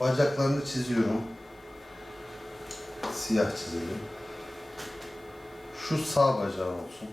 bacaklarını çiziyorum. Siyah çizelim. Şu sağ bacağın olsun.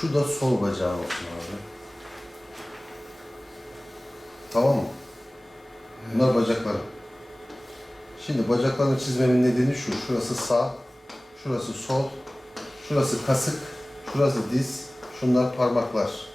Şu da sol bacağın olsun abi. Tamam mı? Bunlar bacakları. Şimdi bacaklarını çizmemin nedeni şu. Şurası sağ, şurası sol, şurası kasık, şurası diz, şunlar parmaklar.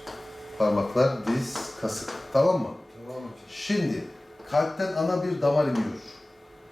Parmaklar, diz, kasık. Tamam mı? Tamam hocam. Şimdi kalpten ana bir damar iniyor.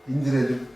İndirelim.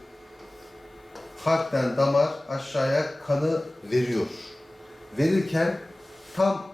Kalpten damar aşağıya kanı veriyor. Verirken tam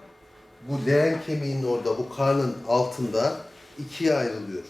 bu leğen kemiğinin orada, bu karnın altında ikiye ayrılıyor.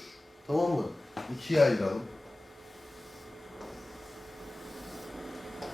Tamam mı? İkiye ayıralım.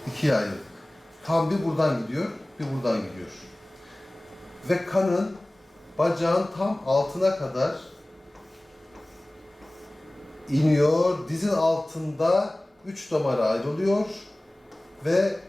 İkiye ayırdık. Kan bir buradan gidiyor, bir buradan gidiyor. Ve kanın bacağın tam altına kadar iniyor. Dizin altında üç damar ayrılıyor ve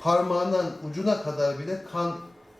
parmağının ucuna kadar bile kan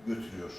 götürüyor.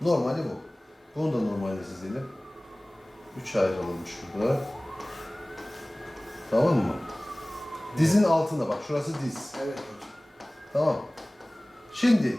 Normali bu. Bunu da normalde çizelim. Üç ayrılalım şurada. Tamam mı? Dizin altında bak şurası diz. Evet hocam. Tamam. Şimdi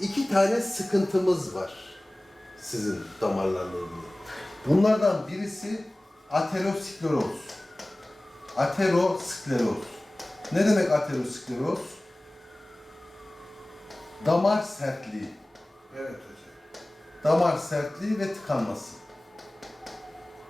iki tane sıkıntımız var sizin damarlarla ilgili. Bunlardan birisi ateroskleroz. Ateroskleroz. Ne demek ateroskleroz? Damar sertliği. Evet hocam. Damar sertliği ve tıkanması.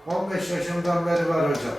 15 yaşımdan beri var hocam.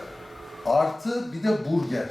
Artı bir de burger.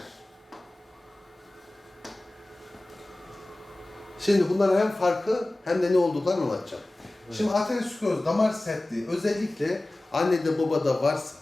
Şimdi bunların hem farkı hem de ne olduklarını anlatacağım. Şimdi ateroskleroz, damar sertliği. Özellikle annede babada varsa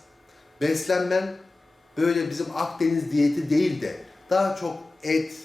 beslenmen böyle bizim Akdeniz diyeti değil de daha çok et,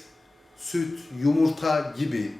süt, yumurta gibi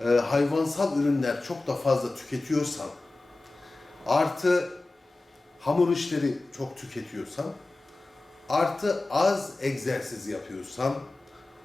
e, hayvansal ürünler çok da fazla tüketiyorsan artı hamur işleri çok tüketiyorsan artı az egzersiz yapıyorsan,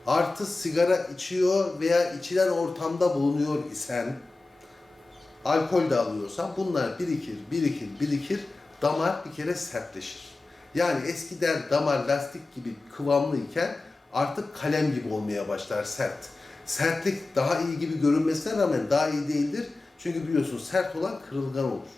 artı sigara içiyor veya içilen ortamda bulunuyor isen, alkol de alıyorsan bunlar birikir, birikir, birikir, damar bir kere sertleşir. Yani eskiden damar lastik gibi kıvamlı iken artık kalem gibi olmaya başlar sert. Sertlik daha iyi gibi görünmesine rağmen daha iyi değildir. Çünkü biliyorsun sert olan kırılgan olur.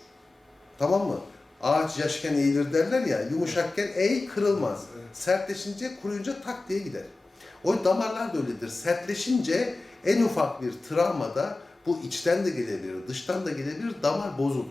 Tamam mı? Ağaç yaşken eğilir derler ya, yumuşakken eğ kırılmaz. Sertleşince, kuruyunca tak diye gider. O damarlar da öyledir. Sertleşince en ufak bir travmada bu içten de gelebilir, dıştan da gelebilir, damar bozulur.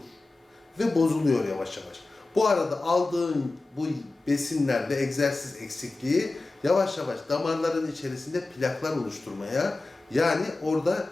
Ve bozuluyor yavaş yavaş. Bu arada aldığın bu besinler ve egzersiz eksikliği yavaş yavaş damarların içerisinde plaklar oluşturmaya, yani orada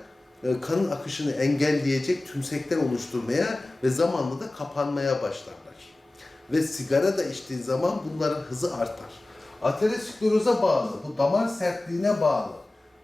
e, kanın akışını engelleyecek tümsekler oluşturmaya ve zamanla da kapanmaya başlarlar. Ve sigara da içtiğin zaman bunların hızı artar. Ateroskleroza bağlı, bu damar sertliğine bağlı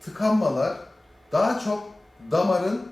tıkanmalar daha çok damarın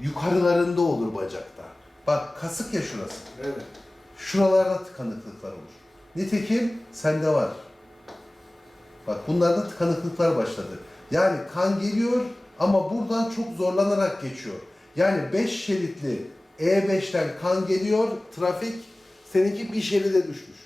yukarılarında olur bacakta. Bak kasık ya şurası. Evet. Şuralarda tıkanıklıklar olur. Nitekim sende var. Bak bunlarda tıkanıklıklar başladı. Yani kan geliyor ama buradan çok zorlanarak geçiyor. Yani 5 şeritli E5'ten kan geliyor, trafik seninki bir şeride düşmüş.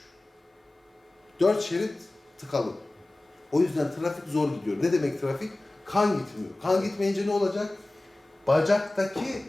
4 şerit tıkalı. O yüzden trafik zor gidiyor. Ne demek trafik? Kan gitmiyor. Kan gitmeyince ne olacak? Bacaktaki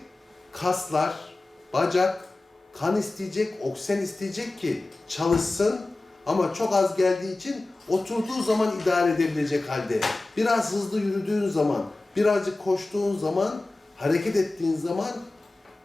kaslar, bacak kan isteyecek, oksijen isteyecek ki çalışsın ama çok az geldiği için oturduğu zaman idare edebilecek halde. Biraz hızlı yürüdüğün zaman, birazcık koştuğun zaman, hareket ettiğin zaman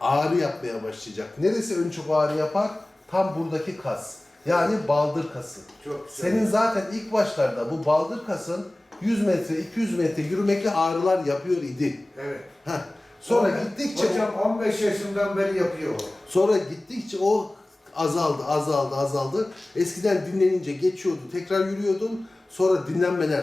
ağrı yapmaya başlayacak. Neresi ön çok ağrı yapar? Tam buradaki kas. Yani baldır kası. Çok güzel. Senin zaten ilk başlarda bu baldır kasın 100 metre, 200 metre yürümekle ağrılar yapıyor idi. Evet. Heh. Sonra Hocam- gittikçe Hocam 15 yaşından beri yapıyor o. Sonra gittikçe o azaldı, azaldı, azaldı. Eskiden dinlenince geçiyordu, tekrar yürüyordun. Sonra dinlenmeler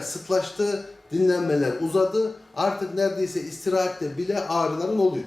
sıklaştı, dinlenmeler uzadı. Artık neredeyse istirahatte bile ağrıların oluyor.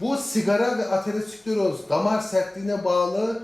Bu sigara ve ateroskleroz damar sertliğine bağlı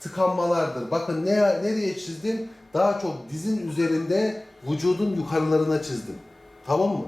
tıkanmalardır. Bakın ne, nereye çizdim? Daha çok dizin üzerinde vücudun yukarılarına çizdim. Tamam mı?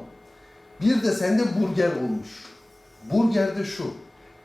Bir de sende burger olmuş. Burger de şu.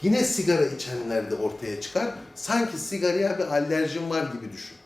Yine sigara içenler de ortaya çıkar. Sanki sigaraya bir alerjin var gibi düşün.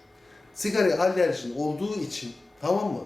Sigaraya alerjin olduğu için tamam mı?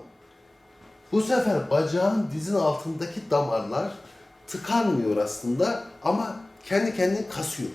Bu sefer bacağın dizin altındaki damarlar tıkanmıyor aslında ama kendi kendini kasıyor.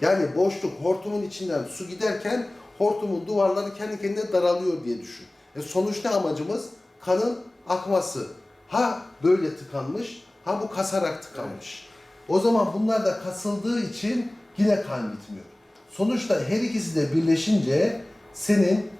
Yani boşluk hortumun içinden su giderken hortumun duvarları kendi kendine daralıyor diye düşün. E sonuç ne amacımız? Kanın akması. Ha böyle tıkanmış, ha bu kasarak tıkanmış. O zaman bunlar da kasıldığı için yine kan gitmiyor. Sonuçta her ikisi de birleşince senin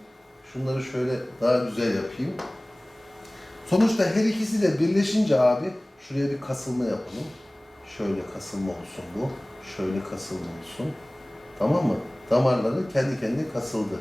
şunları şöyle daha güzel yapayım. Sonuçta her ikisi de birleşince abi şuraya bir kasılma yapalım. Şöyle kasılma olsun bu. Şöyle kasılma olsun. Tamam mı? Damarları kendi kendine kasıldı.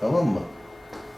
Tamam mı?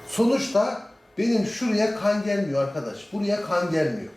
Sonuçta benim şuraya kan gelmiyor arkadaş. Buraya kan gelmiyor.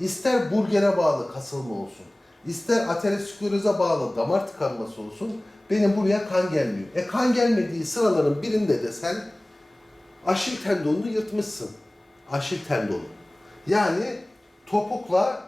İster burgere bağlı kasılma olsun. ister ateroskleroza bağlı damar tıkanması olsun. Benim buraya kan gelmiyor. E kan gelmediği sıraların birinde de sen aşil tendonunu yırtmışsın. Aşil tendonu. Yani topukla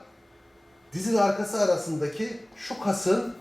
dizin arkası arasındaki şu kasın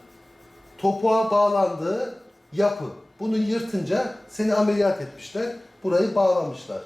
topuğa bağlandığı yapı. Bunu yırtınca seni ameliyat etmişler. Burayı bağlamışlar.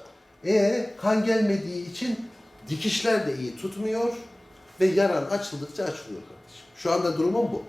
E kan gelmediği için dikişler de iyi tutmuyor ve yaran açıldıkça açılıyor kardeşim. Şu anda durumum bu.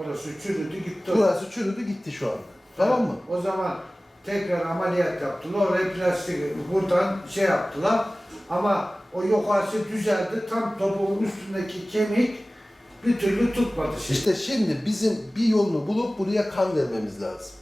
Orası çürüdü gitti. Burası çürüdü gitti şu anda. Tamam mı? O zaman tekrar ameliyat yaptılar. Oraya plastik buradan şey yaptılar. Ama o yukarısı düzeldi. Tam topuğun üstündeki kemik bir türlü tutmadı. Şimdi. İşte şimdi bizim bir yolunu bulup buraya kan vermemiz lazım.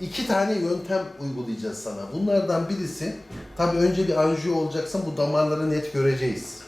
İki tane yöntem uygulayacağız sana. Bunlardan birisi, tabii önce bir anjiyo olacaksın, bu damarları net göreceğiz.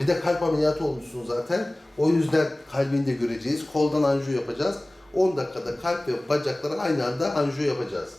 Bir de kalp ameliyatı olmuşsun zaten. O yüzden kalbini de göreceğiz. Koldan anjiyo yapacağız. 10 dakikada kalp ve bacaklara aynı anda anjiyo yapacağız.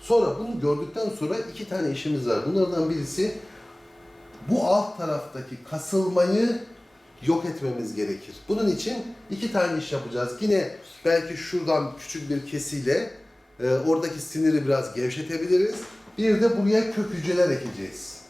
Sonra bunu gördükten sonra iki tane işimiz var. Bunlardan birisi bu alt taraftaki kasılmayı yok etmemiz gerekir. Bunun için iki tane iş yapacağız. Yine belki şuradan küçük bir kesiyle e, oradaki siniri biraz gevşetebiliriz. Bir de buraya kök hücreler ekeceğiz.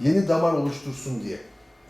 Yeni damar oluştursun diye.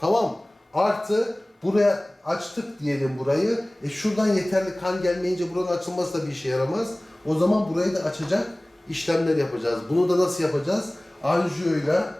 Tamam. Artı buraya açtık diyelim burayı. E şuradan yeterli kan gelmeyince buranın açılması da bir işe yaramaz. O zaman burayı da açacak işlemler yapacağız. Bunu da nasıl yapacağız? Anjiyoyla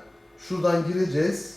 şuradan gireceğiz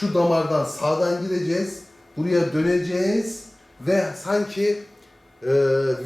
şu damardan sağdan gireceğiz, buraya döneceğiz ve sanki e,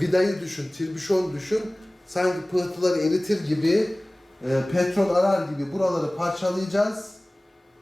vidayı düşün, tirbüşon düşün, sanki pıhtıları eritir gibi, e, petrol arar gibi buraları parçalayacağız.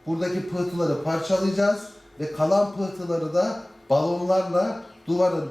Buradaki pıhtıları parçalayacağız ve kalan pıhtıları da balonlarla duvarın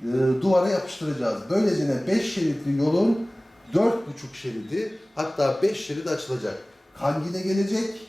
e, duvara yapıştıracağız. Böylece 5 şeritli yolun 4,5 şeridi hatta 5 şeridi açılacak. Kan yine gelecek,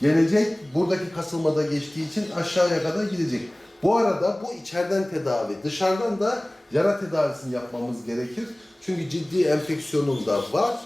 gelecek. Buradaki kasılmada geçtiği için aşağıya kadar gidecek. Bu arada bu içeriden tedavi. Dışarıdan da yara tedavisini yapmamız gerekir. Çünkü ciddi enfeksiyonum da var.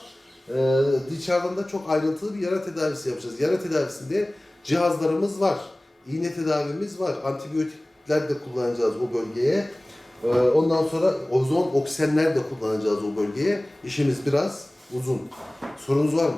Ee, dışarıdan da çok ayrıntılı bir yara tedavisi yapacağız. Yara tedavisinde cihazlarımız var. İğne tedavimiz var. Antibiyotikler de kullanacağız o bölgeye. Ee, ondan sonra ozon, oksenler de kullanacağız o bölgeye. İşimiz biraz uzun. Sorunuz var mı?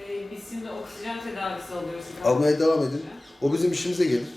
Ee, biz şimdi oksijen tedavisi alıyoruz. Almaya devam edin. O bizim işimize gelir.